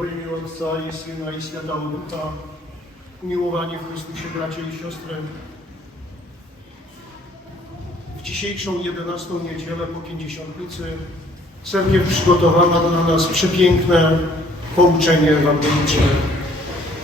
O imię Ojca i Syna i Świętego Ducha, umiłowani w Chrystusie bracia i siostry, w dzisiejszą 11 niedzielę po Pięćdziesiątnicy cerkiew przygotowała dla nas przepiękne pouczenie ewangeliczne,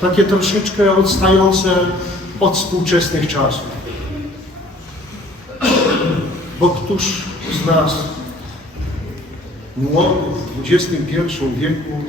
takie troszeczkę odstające od współczesnych czasów. Bo któż z nas młody w XXI wieku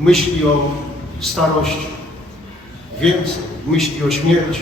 myśli o starości, więcej myśli o śmierci,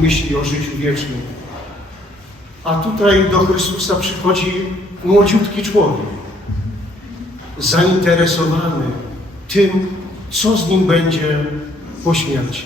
myśli o życiu wiecznym. A tutaj do Chrystusa przychodzi młodziutki człowiek, zainteresowany tym, co z nim będzie po śmierci.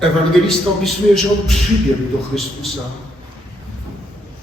Ewangelista opisuje, że on przybiegł do Chrystusa,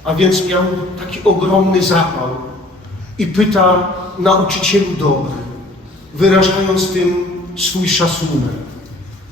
a więc miał taki ogromny zapał i pyta nauczycielu dobry, wyrażając tym swój szacunek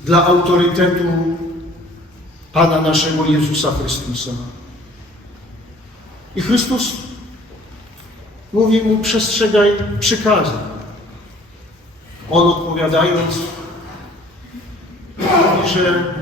dla autorytetu Pana naszego Jezusa Chrystusa. I Chrystus mówi mu, przestrzegaj przykazań. On odpowiadając, mówi, że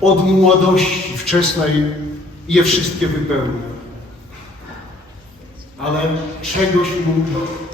od młodości wczesnej je wszystkie wypełnia. Ale czegoś mu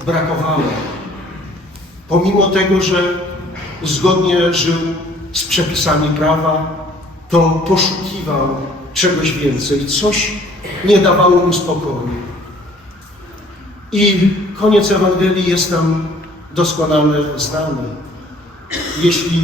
brakowało. Pomimo tego, że zgodnie żył z przepisami prawa, to poszukiwał czegoś więcej, coś nie dawało mu spokoju. I koniec Ewangelii jest nam doskonale znany. Jeśli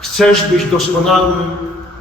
chcesz być doskonały,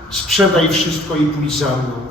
sprzedaj wszystko i pójdź za mną.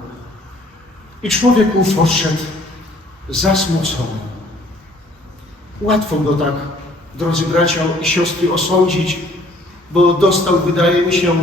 I człowiek ów odszedł zasmucony. Łatwo go tak, drodzy bracia i siostry, osądzić, bo dostał, wydaje mi się,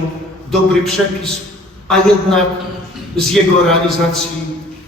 dobry przepis, a jednak z jego realizacji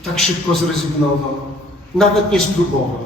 tak szybko zrezygnował. Nawet nie spróbował.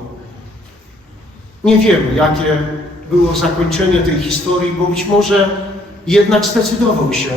Nie wiemy, jakie było zakończenie tej historii, bo być może jednak zdecydował się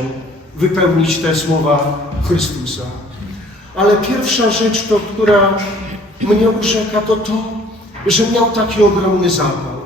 wypełnić te słowa Chrystusa. Ale pierwsza rzecz, to, która mnie urzeka, to to, że miał taki ogromny zapał,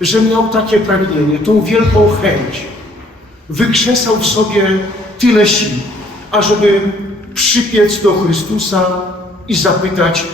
że miał takie pragnienie, tą wielką chęć. Wykrzesał w sobie tyle sił, ażeby przypiec do Chrystusa i zapytać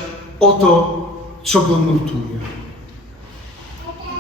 o to, co go nurtuje.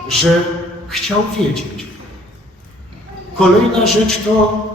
Że chciał wiedzieć. Kolejna rzecz to,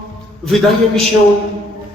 wydaje mi się,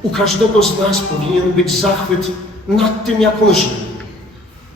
u każdego z nas powinien być zachwyt nad tym, jak on żył.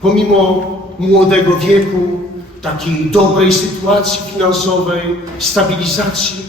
Pomimo młodego wieku, takiej dobrej sytuacji finansowej, stabilizacji,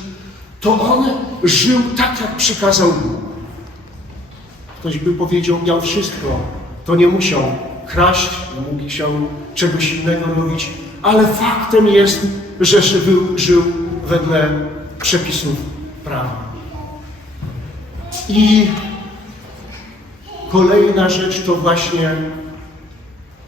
to on żył tak, jak przykazał Bóg. Ktoś by powiedział, miał wszystko, to nie musiał kraść, nie mógł się czegoś innego robić, ale faktem jest, że żył, żył wedle przepisów prawa. I kolejna rzecz to właśnie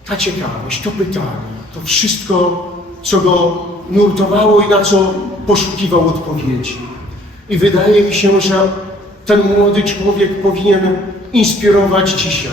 ta ciekawość, to pytanie, to wszystko, co go nurtowało i na co poszukiwał odpowiedzi. I wydaje mi się, że ten młody człowiek powinien inspirować dzisiaj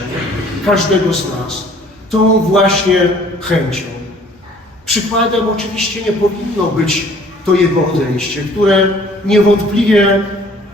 każdego z nas tą właśnie chęcią. Przykładem oczywiście nie powinno być to jego odejście, które niewątpliwie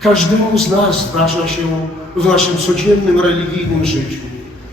każdemu z nas zdarza się w naszym codziennym religijnym życiu.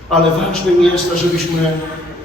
Ale ważnym jest, żebyśmy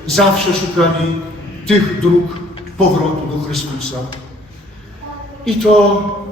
zawsze szukali tych dróg powrotu do Chrystusa. I to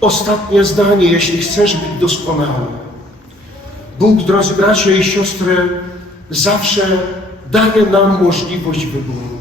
ostatnie zdanie, jeśli chcesz być doskonały. Bóg, drodzy bracia i siostry, zawsze daje nam możliwość wyboru.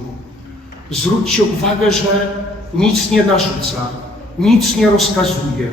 Zwróćcie uwagę, że nic nie narzuca, nic nie rozkazuje,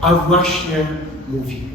a właśnie mówi,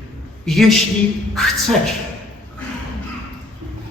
jeśli chcesz.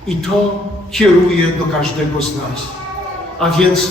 I to kieruje do każdego z nas. A więc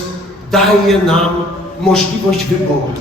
daje nam możliwość wyboru,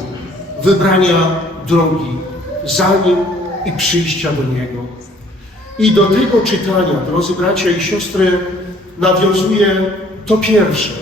wybrania drogi za Nim i przyjścia do Niego. I do tego czytania, drodzy bracia i siostry, nawiązuje to pierwsze,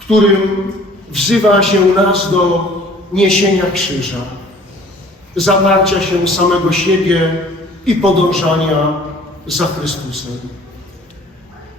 którym wzywa się nas do niesienia krzyża, zaparcia się samego siebie i podążania za Chrystusem.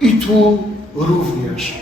I tu również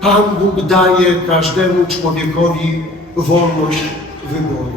Pan Bóg daje każdemu człowiekowi wolność wyboru.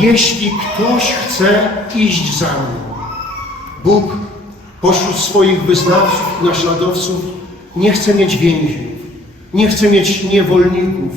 Jeśli ktoś chce iść za mną, Bóg pośród swoich wyznawców naśladowców nie chce mieć więźniów, nie chce mieć niewolników,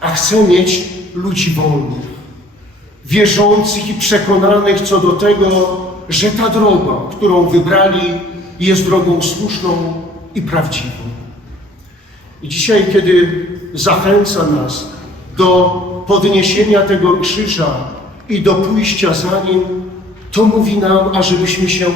a chce mieć ludzi wolnych, wierzących i przekonanych co do tego, że ta droga, którą wybrali, jest drogą słuszną i prawdziwą. I dzisiaj, kiedy zachęca nas do podniesienia tego krzyża i do pójścia za nim, to mówi nam, ażebyśmy się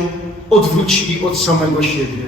odwrócili od samego siebie,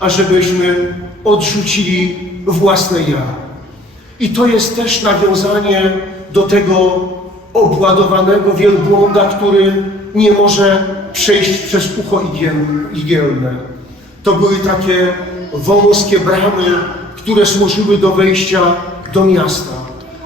ażebyśmy odrzucili własne ja. I to jest też nawiązanie do tego obładowanego wielbłąda, który nie może przejść przez ucho igiel- igielne. To były takie wąskie bramy, które służyły do wejścia do miasta,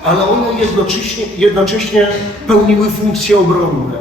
ale one jednocześnie, jednocześnie pełniły funkcje obronne.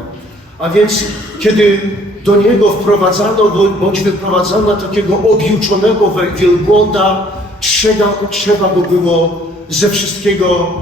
A więc kiedy do niego wprowadzano bądź wyprowadzano takiego objuczonego wielbłąda, trzeba, trzeba go było ze wszystkiego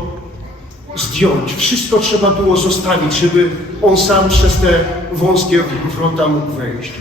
zdjąć. Wszystko trzeba było zostawić, żeby on sam przez te wąskie wrota mógł wejść.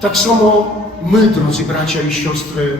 Tak samo my, drodzy bracia i siostry,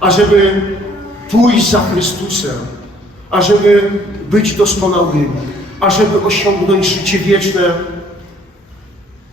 ażeby pójść za Chrystusem, ażeby być doskonałymi, ażeby osiągnąć życie wieczne,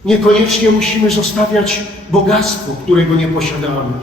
niekoniecznie musimy zostawiać bogactwo, którego nie posiadamy,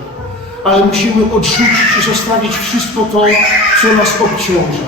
ale musimy odrzucić i zostawić wszystko to, co nas obciąża,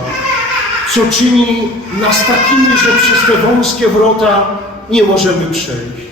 co czyni nas takimi, że przez te wąskie wrota nie możemy przejść.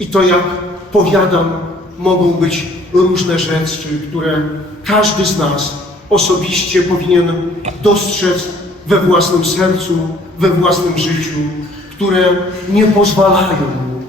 I to, jak powiadam, mogą być różne rzeczy, które każdy z nas osobiście powinien dostrzec we własnym sercu, we własnym życiu, które nie pozwalają mu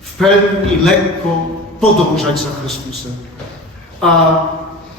w pełni, lekko podążać za Chrystusem. A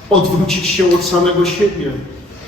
odwrócić się od samego siebie,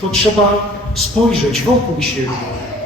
to trzeba spojrzeć wokół siebie,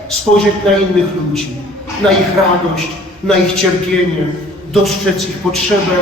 spojrzeć na innych ludzi, na ich radość, na ich cierpienie, dostrzec ich potrzebę,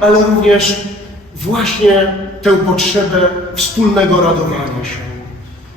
ale również właśnie tę potrzebę wspólnego radowania się.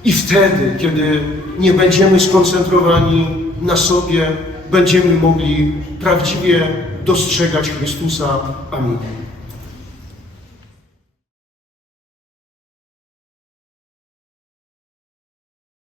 I wtedy, kiedy nie będziemy skoncentrowani na sobie, będziemy mogli prawdziwie dostrzegać Chrystusa. Amen.